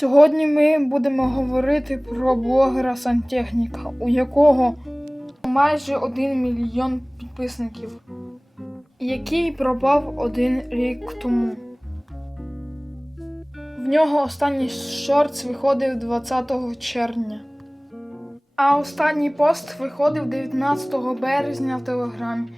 Сьогодні ми будемо говорити про блогера сантехніка, у якого майже 1 мільйон підписників, який пропав один рік тому. В нього останній шортс виходив 20 червня. А останній пост виходив 19 березня в Телеграмі.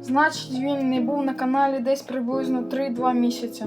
Значить, він не був на каналі десь приблизно 3-2 місяці.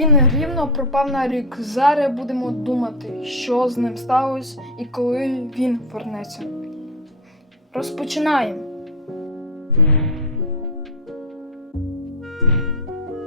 Він рівно пропав на рік. Зараз будемо думати, що з ним сталося і коли він вернеться. Розпочинаємо.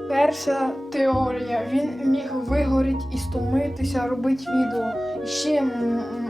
Перша теорія. Він міг вигоріти і стомитися, робити відео. І ще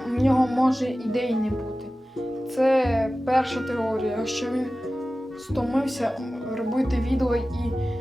в нього може ідей не бути. Це перша теорія, що він стомився робити відео і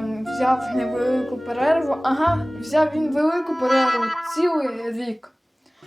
взяв невелику перерву. Ага, взяв він велику перерву цілий рік.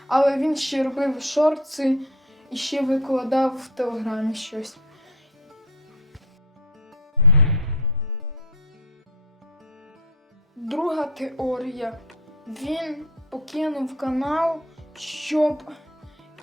Але він ще робив шорти і ще викладав в телеграмі щось. Друга теорія. Він покинув канал, щоб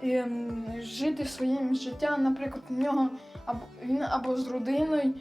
ем, жити своїм життям. Наприклад, у нього або він або з родиною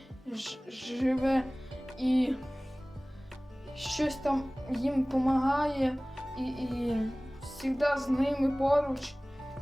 живе і щось там їм допомагає і, і завжди з ними поруч.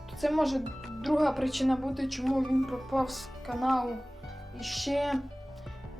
То це може друга причина бути, чому він пропав з каналу. І ще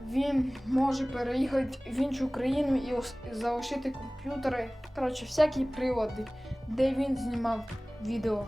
він може переїхати в іншу країну і залишити комп'ютери. Коротше, всякі прилади, де він знімав відео.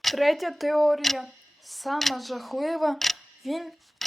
Третя теорія, сама жахлива, він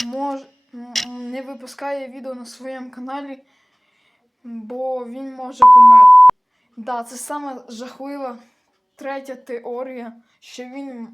мож, м- м, не випускає відео на своєму каналі, бо він може помер. Да, це сама жахлива третя теорія, що він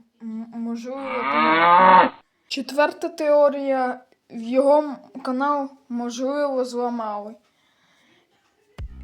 можливо помер. Четверта теорія, в його канал можливо зламали.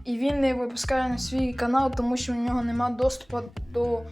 І він не випускає на свій канал, тому що в нього нема доступу до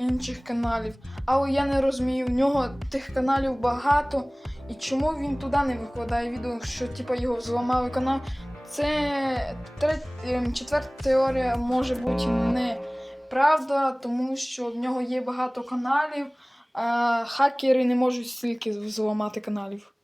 інших каналів. Але я не розумію, в нього тих каналів багато. І чому він туди не викладає відео, що типу, його зламали канал? Це третя, ем, четверта теорія може бути неправда, тому що в нього є багато каналів, а хакери не можуть стільки зламати каналів.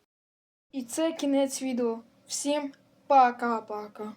І це кінець відео. Всім пока-пока.